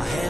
my head.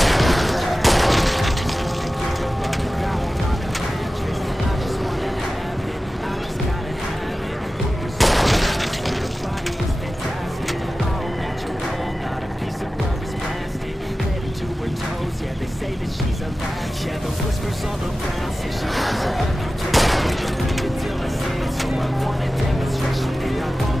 Yeah, they say that she's alive. Yeah, those whispers all around say she has a reputation. Until I it, so I want a demonstration, and I want.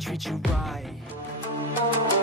treat you right.